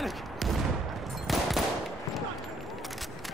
medic!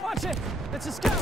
Watch it! It's a scout!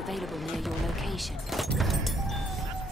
available near your location.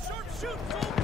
Shoot, shoot,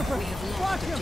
Block him!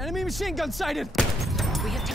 Enemy machine gun sighted! We have to...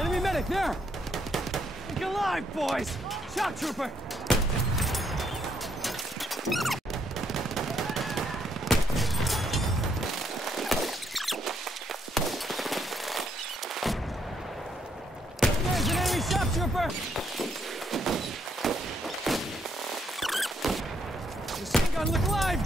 Enemy medic, there! Think alive, boys! Shock trooper! There's an enemy shock trooper! Machine gun, look alive!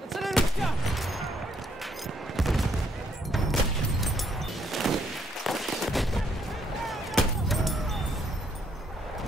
That's an enemy scout!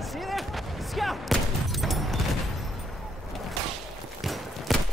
See there? Scout!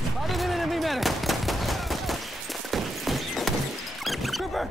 Spotted an enemy medic! Trooper!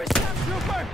Up a shock trooper!